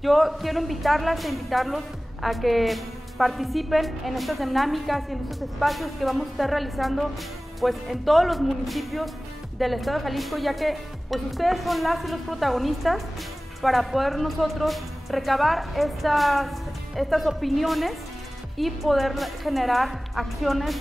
Yo quiero invitarlas e invitarlos a que participen en estas dinámicas y en estos espacios que vamos a estar realizando pues, en todos los municipios del estado de Jalisco, ya que pues, ustedes son las y los protagonistas para poder nosotros recabar estas, estas opiniones y poder generar acciones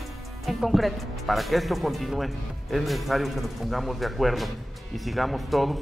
en concreto. Para que esto continúe es necesario que nos pongamos de acuerdo y sigamos todos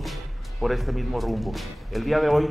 por este mismo rumbo. El día de hoy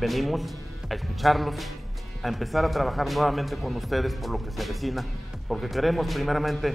venimos a escucharlos, a empezar a trabajar nuevamente con ustedes por lo que se avecina, porque queremos primeramente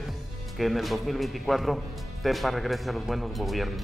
que en el 2024 TEPA regrese a los buenos gobiernos.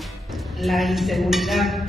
La inseguridad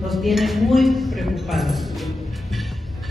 nos tiene muy preocupados,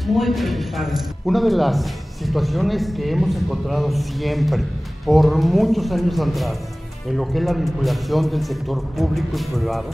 muy preocupados. Una de las situaciones que hemos encontrado siempre, por muchos años atrás, en lo que es la vinculación del sector público y privado,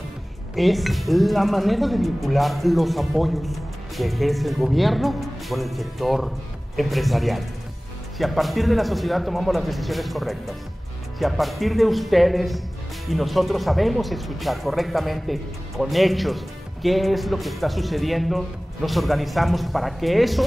es la manera de vincular los apoyos que ejerce el gobierno con el sector empresarial. Si a partir de la sociedad tomamos las decisiones correctas, si a partir de ustedes y nosotros sabemos escuchar correctamente con hechos qué es lo que está sucediendo, nos organizamos para que eso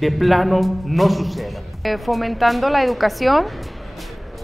de plano no suceda. Eh, fomentando la educación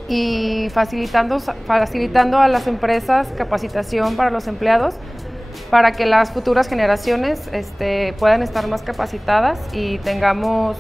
y facilitando, facilitando a las empresas capacitación para los empleados para que las futuras generaciones este, puedan estar más capacitadas y tengamos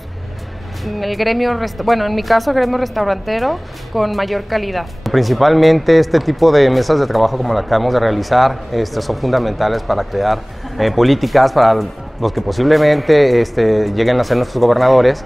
el gremio, bueno, en mi caso el gremio restaurantero con mayor calidad. Principalmente este tipo de mesas de trabajo como la que acabamos de realizar este, son fundamentales para crear eh, políticas para los que posiblemente este, lleguen a ser nuestros gobernadores,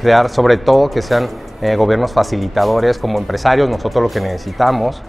crear sobre todo que sean eh, gobiernos facilitadores como empresarios, nosotros lo que necesitamos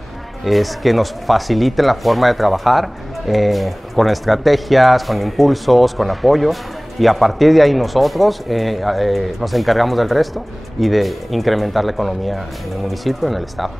es que nos faciliten la forma de trabajar eh, con estrategias, con impulsos, con apoyos y a partir de ahí nosotros eh, nos encargamos del resto y de incrementar la economía en el municipio, en el estado.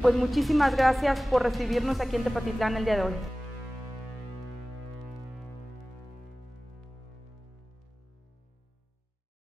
Pues muchísimas gracias por recibirnos aquí en Tepatitlán el día de hoy.